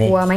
ตายนี่ กลัวไหม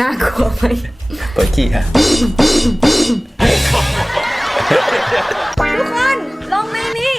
น่ากลัวไหมปวดขี้ค่ะ ทุกคนลงในนี้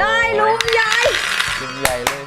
ได้ลุงใหญ่ ลุงใหญ่เลย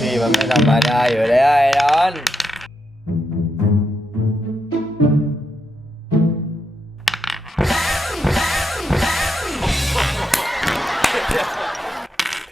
พี่มันไม่ธรรมดาอยู่แล้ว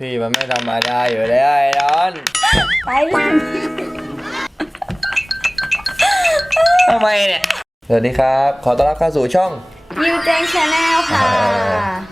พี่มันไม่ธรรมดาอยู่แล้วไอ้นอนไปลุงทำไมเนี่ย สวัสดีครับ ขอต้อนรับเข้าสู่ช่องยูเจงชาแนลค่ะ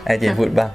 ไอเจพูดบ้าง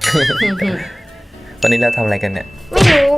วันนี้เราทำอะไรกันเนี่ย ไม่รู้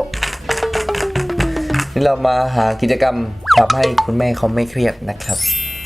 นี่เรามาหากิจกรรมทำให้คุณแม่เขาไม่เครียดนะครับ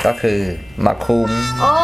ก็คือมาคุมโอ้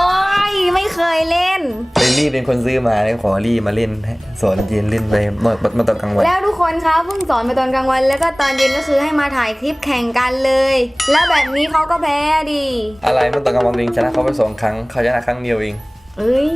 ยไม่เคยเล่นลิลลี่เป็นคนซื้อมาเลยขอลี่มาเล่นให้สอนเจนเล่นไปเมื่อเมื่อตอนกลางวัน แล้วทุกคนคะเพิ่งสอนไปตอนกลางวัน แล้วก็ตอนเย็นก็คือให้มาถ่ายคลิปแข่งกันเลย แล้วแบบนี้เขาก็แพ้ดิอะไรเมื่อตอนกลางวันเองชนะเขาไปสองครั้งเขาชนะครั้งเดียวเองเอ้ย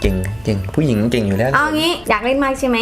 เก่งเก่งผู้หญิงเก่งอยู่แล้วเอางี้อยากเล่นมากใช่ไหม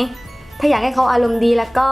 ถ้าอยากให้เขาอารมณ์ดีแล้วก็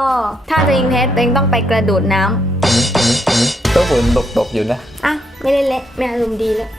ถ้าตัวเองแพ้ตัวเองต้องไปกระโดดน้ำอืมอืมอืมก็ฝนตกตกอยู่นะอะไม่เล่นเละไม่อารมณ์ดีแล้ว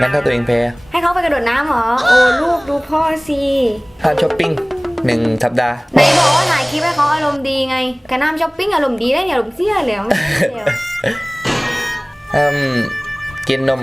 งั้นถ้าตัวเองแพ้ให้เขาไปกระโดดน้ำเหรอ โอ้ลูกดูพ่อสิห้ามช้อปปิ้งหนึ่งสัปดาห์ ไหนบอกว่าถ่ายคลิปให้เขาอารมณ์ดีไงกระน้ำช้อปปิ้งอารมณ์ดีได้เนี่ยอารมณ์เสียเลยไม่ใช่เหรอห้ามกินนม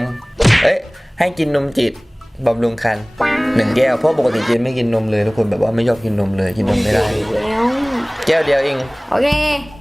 เอ้ย ให้กินนมจืดบำรุงครรภ์หนึ่งแก้ว เพราะปกติเจนไม่กินนมเลยทุกคนแบบว่าไม่ชอบกินนมเลยกินนมไม่ได้ แล้วแก้วเดียวเอง โอเค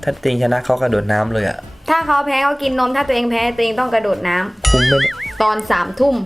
ถ้าติงชนะเขากระโดดน้ำเลยอะ ถ้าเขาแพ้เขากินนม ถ้าตัวเองแพ้ตัวเองต้องกระโดดน้ำคุ้มไหมเนี่ยตอนสามทุ่ม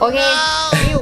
โอเควิว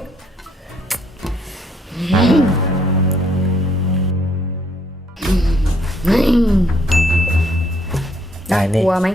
ตายนี่กลัวไหม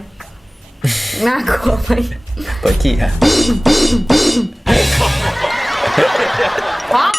น่ากลัวไหมปวดขี้ค่ะพร้อม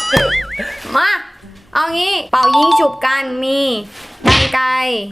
มา เอางี้ เป่ายิงฉุบกันมีกันไกร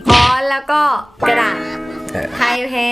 ค้อนแล้วก็กระดาษเออ ใครแพ้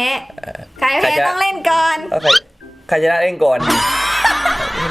ใครใครแพ้จะต้องเล่นก่อนเอาใครใครชนะเล่นก่อน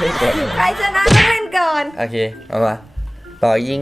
เล่นก่อนใครชนะต้องเล่นก่อนโอเคเอามาต่อยิง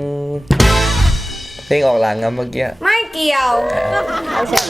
เพ่งออกหลังครับเมื่อกี้ไม่เกี่ยวเอาเฉย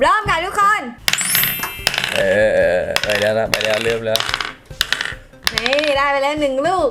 เริ่มกันทุกคนเออเออไปแล้วนะไปแล้วเริ่มแล้วนี่ได้ไปแล้วหนึ่งลูก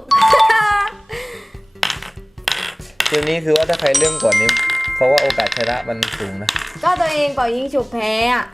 เกมนี้คือว่าถ้าใครเริ่มก่อนนี้ เขาว่าโอกาสชนะมันสูงนะก็ตัวเองเป่ายิงฉุบแพ้อะ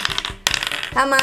ทำไม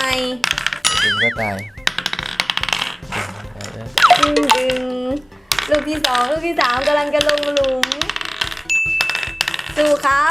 ถึงก็ตายดึงดึงลูกที่สองลูกที่สามกำลังจะลงหลุมสู่เขา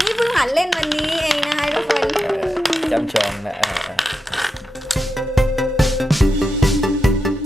นี่เพิ่งหัดเล่นวันนี้เองนะคะทุกคนจำชองนะเออเออ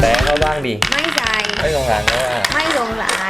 แต่เขาบ้างดิไม่ใส่ไม่สงสารเขาอะไม่สงสาร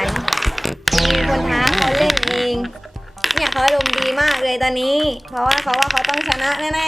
เลยตอนนี้ เพราะว่าเขาว่าเขาต้องชนะแน่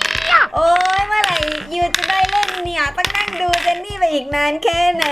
ๆ โอ้ยเมื่อไหร่ยูจะได้เล่นเนี่ยต้องนั่งดูเจนนี่ไปอีกนานแค่ไหน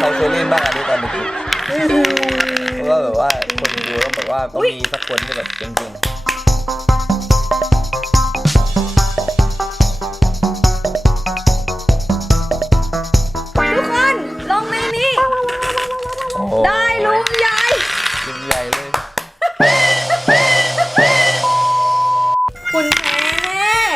เขาเคยเล่นบ้างอันนี้ตอนเด็กๆเพราะว่าแบบว่าคนดูต้องแบบว่าต้องมีสักคนที่แบบเก่งๆ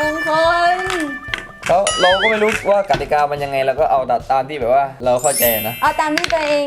มงคลเขาเราก็ไม่รู้ว่ากติกามันยังไงเราก็เอาตามที่แบบว่าเราเข้าใจนะเอาตามที่ตัวเอง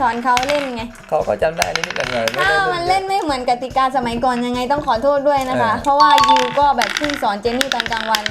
สอนเขาเล่นไง เขาก็จำได้นิดๆหน่อยๆไม่ถ้าได้มันเล่นไม่เหมือนกติกาสมัยก่อนยังไงต้องขอโทษด้วยนะคะเออเพราะว่ายูก็แบบเพิ่งสอนเจนนี่ตอนกลางวัน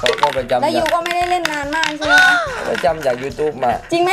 เขาก็ไปจำแล้วจายูกก็ไม่ได้เล่นนานมากใช่ไหมคะก็จำจาก YouTube มาจริงไหม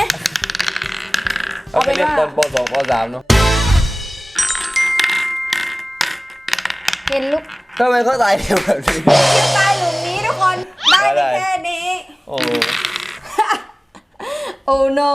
เขาไปเล่นตอนป .2 ป .3 เนาะเห็นลูก ทำไมเขาตายเร็วแบบนี้ยูตายหลุมนี้ทุกคนได้ได้ แค่นี้ โอ้ oh no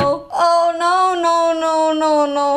oh no no no no no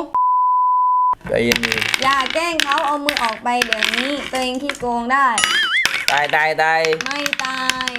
ใจเย็นอย่าแกล้งเขาเอามือออกไปเดี๋ยวนี้ ตัวเองขี้โกงได้ๆตายตายตายไม่ตาย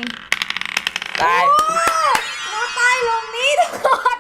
ตาย โอ้หนูตายหลุมนี้ทุกคน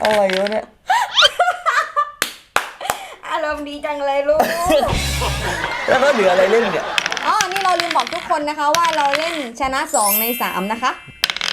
อะไรวะเนี่ยอารมณ์ ดีจังเลยลูก แล้วก็เหลืออะไรเล่นเนี่ย อ๋อ นี่เราลืมบอกทุกคนนะคะว่าเราเล่นชนะ 2 ใน 3 นะคะ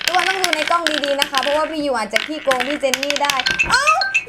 ทุกคนต้องดูในกล้องดีๆนะคะ เพราะว่าพี่ยูอาจจะขี้โกงพี่เจนนี่ได้ เอ้า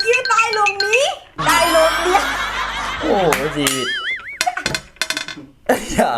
ยูตายหลุมนี้ตายหลุมเดียวโอ้โหชีวิตอย่า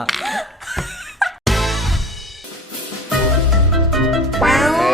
ว้าวเอ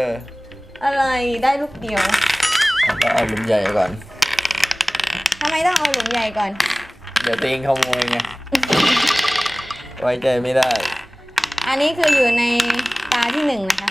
ออะไรได้ลูกเดียว แล้วเอาหลุมใหญ่ก่อนทำ ไมต้องเอาหลุมใหญ่ก่อน เดี๋ยวตีงขโมยไง ไว้ใจไม่ได้ อันนี้คืออยู่ในตาที่หนึ่งนะคะ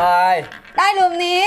อาย ได้หลุมนี้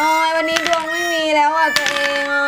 ออยวันนี้ดวงไม่มีแล้วอะตัวเองอะ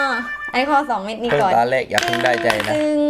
ไอ้ข้อสองเม็ดนี้เพิ่งก่อนตาแรกอย่าเพิ่งได้ใจนะตึง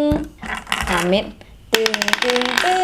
สามเม็ดตึงตึงตึง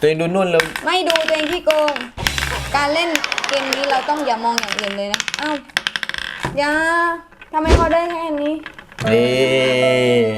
ตัวเองดูนุ่นเลยไม่ดูตัวเองที่โกง การเล่นเก มนี้เราต้องอย่ามองอย่างอื่นเลยนะเอ้าอย่าทำไมเขาได้แค่นี้ นี่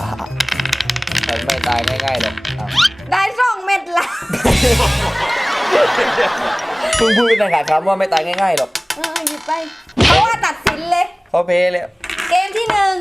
อะมันไม่ตายง่ายๆหรอกอะได้สองเม็ดละเพิ่งพูดเป็นขาดคำว่าไม่ตายง่ายๆหรอกเออหยิบไปเพราะว่าตัดสินเลย เขาเพลแล้วเกมที่หนึ่ง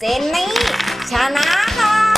เจนนี่ชนะค่ะ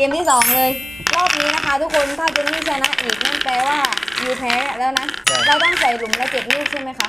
กมที่สองเลย รอบนี้นะคะ ทุกคนถ้าเจนนี่ชนะอีกนั่นแปลว่ายูแพ้แล้วนะเราต้องใส่หลุมละเจ็ดลูกใช่ไหมคะ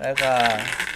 แล้วก็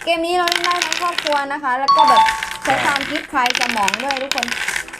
เกมนี้เราเล่นได้ทั้งครอบครัวนะคะ แล้วก็แบบใช้ความคิดคลายสมองด้วยทุกคน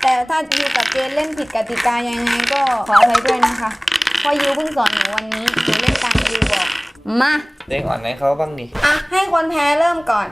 แต่ถ้ายูกับเจนเล่นผิดกติกายังไงก็ขออภัยด้วยนะคะเพราะยูเพิ่งสอนหนูวันนี้หนูเล่นตามยูบอก มา เด้งอ่อนให้เขาบ้างดิอะ ให้คนแพ้เริ่มก่อน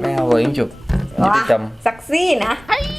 ไม่เอาบอลยิงจุบอย่าไปจซักซี่นะำ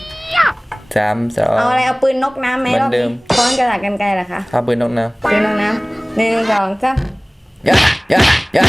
สามสอง เอาอะไรเอาปืนนกน้ำไหมเหมือนรอบเดินี้มค้อนกระดาษกันไกลเหรอคะถ้าปืนนกน้ปืนนกน้ำหนึ่งสองสามำยะยะยะ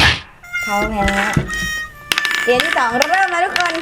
เขาแพ้แล้วเกมที่สองเริ่มแล้วทุกคน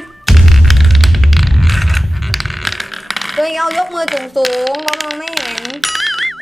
ตัวเองเอายกมือสูงสูงๆเพราะมองไม่เห็น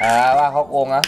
อ่าว่าเขาโกงอะ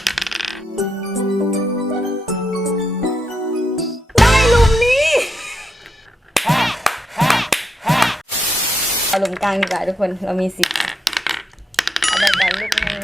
เอาหลุมกลางดีกว่าทุกคน เรามีสิบเอาแบบก่อนลูกมือ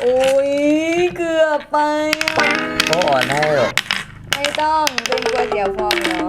โอ้ยเกือบไปอะเขาอ่อนให้หรอกไม่ต้องเป็นกลัวเสียฟอร์มเหรอ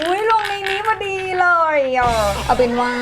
อุ้ยลงในนี้พอดีเลยอะเอาเป็นว่า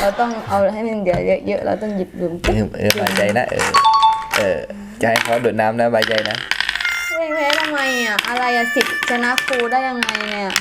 เราต้องเอาให้มันเดี๋ยวเยอะๆเราต้องหยิบหลุมเออเออบายใจนะเออเออจะให้เขาโดดน้ำนะบายใจนะเฮ้ยแพ้ทำไมอะอะไรอะสิบชนะครูได้ยังไงเนี่ย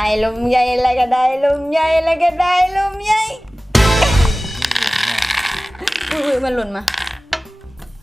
ได้หลุมใหญ่แล้วก็ได้หลุมใหญ่แล้วก็ได้หลุมใหญ่อุ้ยมันหล่นมา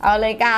เอาเลยกา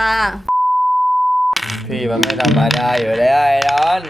พี่มันไม่ธรรมดาอยู่แล้วไอ้ดอน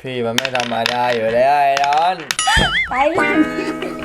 พี่มันไม่ธรรมดาอยู่แล้วไอ้ดอนไปหลุม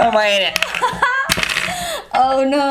ทำไมเนี่ย Oh no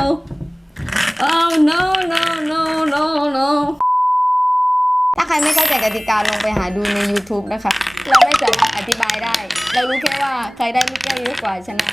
Oh no no no no no ถ้าใครไม่เข้าใจกติกาลงไปหาดูใน YouTube นะคะ เราไม่สามารถอธิบายได้ เรารู้แค่ว่าใครได้ลูกแก้วเยอะกว่าชนะ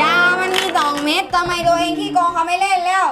ยามันมีสองเม็ดทำไมตัวเองที่โกงเขาไม่เล่นแล้ว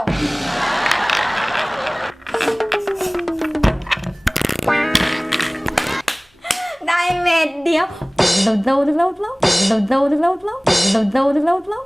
ดเดียวเดาเดาเดาเดาเดาเดาเดาเดาเดาเดาเดาเดาเดา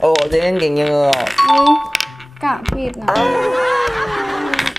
โอ้เจะเล่นเก่งยังอะนี่กะผิดนะ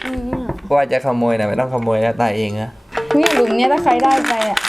นี่ว่าจะขโมยนะไม่ต้องขโมยแล้วตายเองนะนี่หลุมเนี้ยถ้าใครได้ไปอะ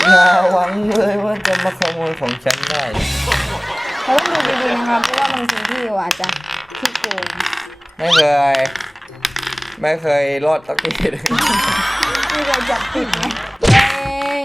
อย่าหวังเลยว่าจะมาขโมยของฉันได้เราต้องดูดีๆนะคะเพราะว่าบางทีที่อยู่อาจจะขี้โกงไม่เคย ไม่เคยรอดสักทีเลยที่เราจับผิดไงเอง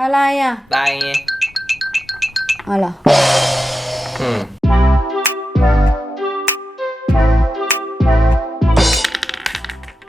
อะไรอะตายไงอ๋อเหรออืม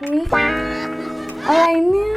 อุ้ยอะไรเนี่ย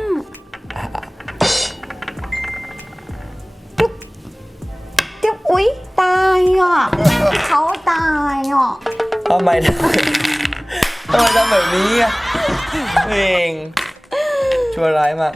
จุ๊บจุ๊บอุ้ยตายอะเขาตายอะ ทำไมทำไมทำไมทำแบบนี้อะเองชั่วร้ายมาก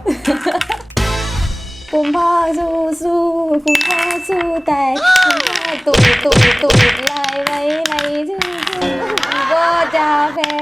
คุณพ่อสู้สู้คุณพ่อสู้แต่คุณพ่อตูดตูดตูดลายไว้ในทุ่ทุ่ก็จะแพ้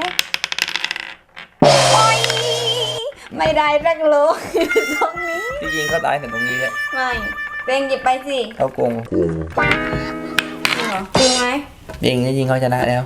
โอ๊ยไม่ได้สักโลกตรงนี้ ที่จริงเขาตายแต่ตรงนี้แหละไม่เต็งหยิบไปสิเขาโกงจริง ริงไหมยิงที่จริงเขาชนะแล้ว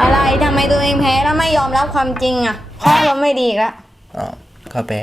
อะไรทำไมตัวเองแพ้แล้วไม่ยอมรับความจริงอะข้อเราไม่ดีอีกแล้วอ๋อเขาแพ้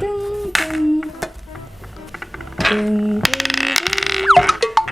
ตึ้งตึ้งตึ้ง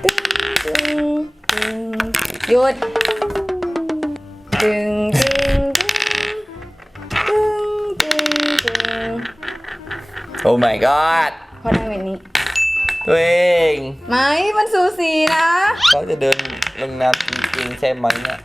ตึ้งตึ้งตึ้งหยุดตึ้งตึ้งตึ้งตึ้งตึ้งโอ้ my god พอได้แบบนี้ ตัวเองไหมมันสูสีนะ เขาจะเดินลงน้ำจริงๆใช่ไหมเนี่ย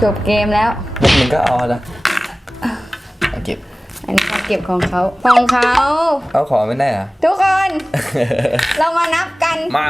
จบเกมแล้วมึงก็เอาละเอาเก็บอันนี้เขาเก็บของเขาของเขาเขาขอไม่ได้เหรอทุกคน เรามานับกัน มา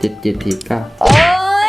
เจ็ดเจ็ดสี่เก้าโอ้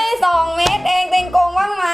ยสองเมตรเองเต็งโกงบ้างไหม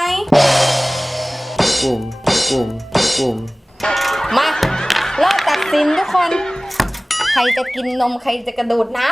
โกงโกงโกงมารอบตัดสินทุกคน ใครจะกินนมใครจะกระโดดน้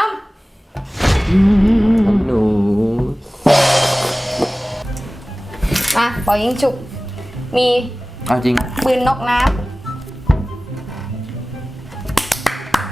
หนูำมาปอยิงฉุก มีเอาจริงปืนนกน้ำ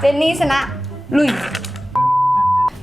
เจนนี่ชนะ ลุย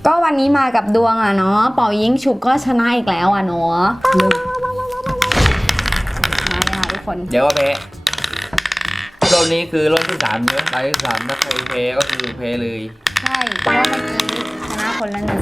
ก็วันนี้มากับดวงอะเนาะเป่ายิงฉุกก็ชนะอีกแล้วอะเนาะมาเลยค่ะทุกคน เดี๋ยวก็แพ้รอบนี้คือรอบที่สามเนอะรอบที่สามถ้าใครแพ้ก็คือแพ้เลย ใช่เพราะเมื่อกี้ชนะคนละหนึ่ง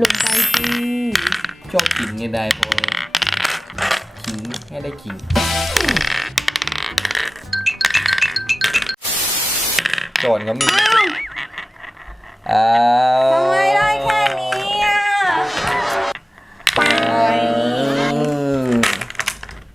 ลงไปสิชอบขิงไงได้พอขิงให้ได้ขิง โจนก็มีอ้าวอ้าวทำไมได้แค่นี้อะอืม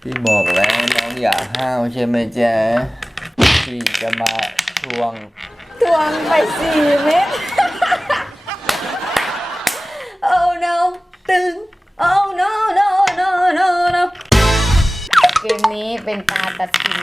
พี่บอกแล้วน้องอย่าห้าวใช่ไหมจ๊ะพี่จะมาทวง ทวงไปสี่เม็ด oh no ตึง oh no no no no no เกมนี้เป็นตาตัดสิน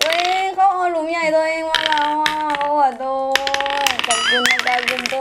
เว้ยเขาเอาหลุมใหญ่ตัวเองมาแล้วอะเขาขอโทษขอบคุณนะจ๊ะคุณโต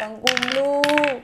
ของคุณลูก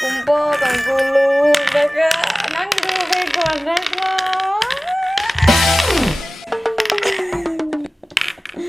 คุณโป้ของคุณลูกนะคะนั่งดู ไปก่อนนะคะ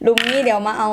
หลุมนี้เดี๋ยวมาเอา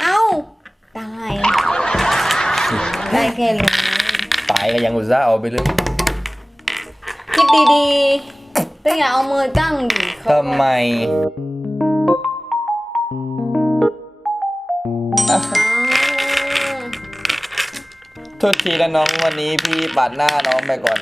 เอาได้ได้แค่หลุมนี้ตายก็ยังอุตส่าห์เอาไปเลยคิดดีๆแต่อย่าเอามือตั้งดิเขาทำไมอ้าวโทษทีนะน้องวันนี้พี่ปาดหน้าน้องไปก่อน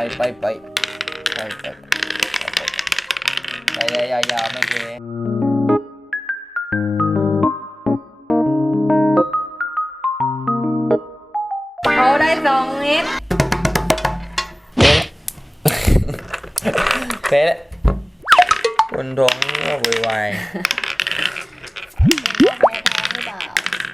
ไปไปไปไปไปยาวๆไม่เกเขาได้สองนิดเละคุณท้องก็วุ่นวาย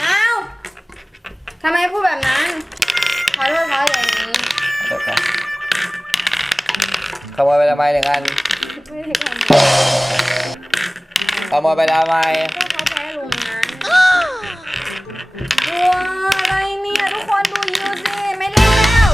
อ้าวทำไมพูดแบบนั้น เดี๋ยวก่อนขโมยไปทำไมหนึ่งอันไม่ได้ทำขโมยไปทำไมก็เขาแพ้ลุงนั้นตัวอะไรเนี่ยทุกคนดูยูสิไม่เล่นแล้ว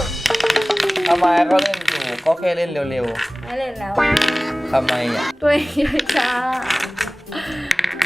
ทำไมเขาเล่นอยู่ก็แค่เล่นเร็วไม่เล่นแล้ว ๆทำไมอะตัวเองเยอะจ้า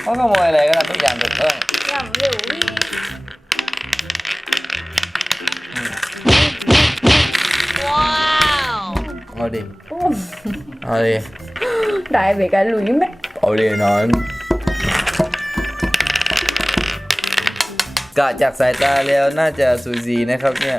เขาขโมยอะไรก็ทำทุกอย่างถูกต้อง เอาดิอุ้มเอาดิได้ไปกันหลุยไหมเอาดิน้องกะจากสายตาแล้วน่าจะสูสีนะครับเนี่ย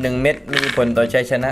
หนึ่งเม็ดมีผลต่อชัยชนะ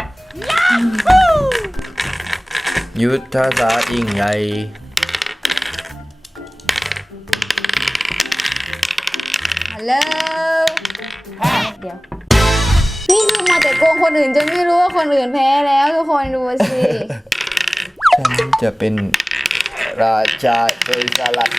ยุทธศาสตร์ยิ่งใหญ่ฮั กงคนอื่นจนไม่รู้ว่าคนอื่นแพ้แล้วทุกคนดูสิฉันจะเป็นราชาโดยสลัด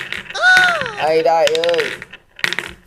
ให้ได้เอ้ย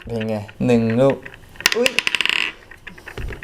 เป็นไงหนึ่งลูกอุ้ย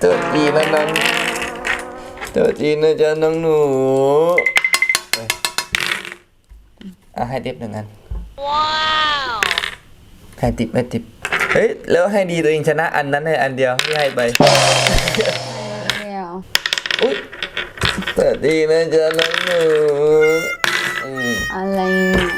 ตัวจีนะน้องตัวจีนะจ๊ะน้องหนูเอ้ยอะให้ติปหนึ่งอันว้าวให้ติปให้ติปเฮ้ยแล้วให้ดีตัวเองชนะอันนั้นให้อันเดียวที่ให้ไปเดี๋ยวอุ้ย ตัวจีนะจ๊ะน้องหนูอืมอะไรเนี่ย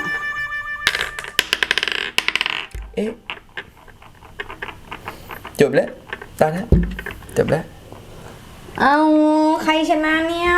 เอ๊ะจบแล้วตอนนี้จบแล้ว เอาใครชนะเนี่ย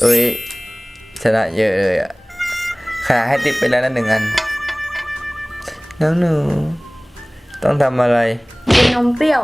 เอ้ยชนะเยอะเลยอะขาให้ติดไปแล้วนะหนึ่งอัน น้องหนู ต้องทำอะไร กินนมเปรี้ยว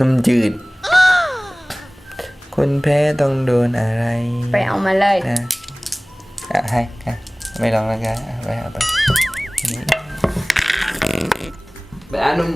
นมจืด คนแพ้ต้องโดนอะไรไปเอามาเลยนะอะให้อะไม่ลองแล้วกันอะไปเอาไปไปอ่านนม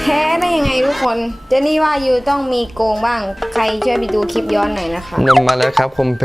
แพ้ได้ยังไงทุกคน เจนนี่ว่ายูต้องมีโกงบ้าง ใครช่วยไปดูคลิปย้อนหน่อยนะคะ นมมาแล้วครับคมเพ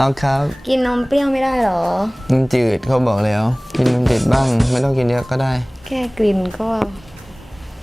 เอาครับ กินนมเปรี้ยวไม่ได้เหรอ นมจืดเขาบอกแล้ว กินนมจืดบ้าง ไม่ต้องกินเยอะก็ได้ แค่กลิ่นก็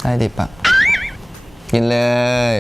ได้ดิบอะกินเลย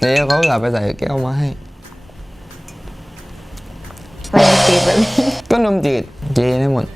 เดี๋ยวเขากลับไปใส่แก้วมาให้ ไปติดแบบนี้ก็นมจืดเจได้หมด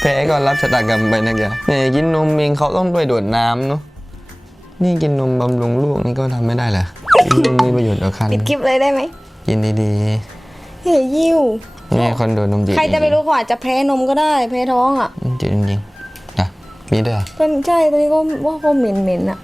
แพ้ก็รับชะตากรรมไปนะแกเนี่ยกินนมเองเขาต้องไปโดดน้ำเนาะ นี่กินนมบำรุงลูกนี่ก็ทำไม่ได้เหรอกินนมมีประโยชน์ต่อคันปิดคลิปเลยได้ไหมกินดีเฮ้ยยิวๆนี่คนโดนนมจืดใครจะไปรู้เขาอาจจะแพ้นมก็ได้แพ้ท้องอะนมจืดจริงๆนะมีด้วยเหรอก็ใช่ตอนนี้ก็ว่าเขาเหม็นเหม็นๆอะ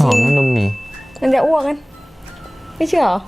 หอมนมหมีมันจะอ้วกกันไม่เชื่อเหรอ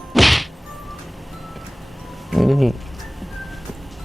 มีด้วยอีก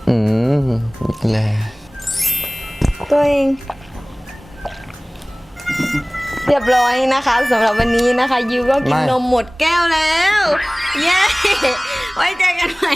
อืมแล ตัวเอง เรียบร้อยนะคะสำหรับวันนี้นะคะยูก็กินนมหมดแก้วแล้ว เย้ ไว้เจอกันใหม่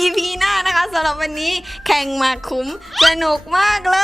EP หน้านะคะสำหรับวันนี้แข่งมาคุ้มสนุกมากเล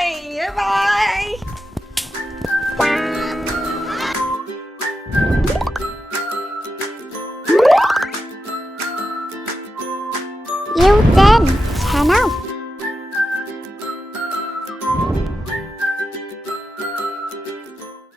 ย บ๊ายบาย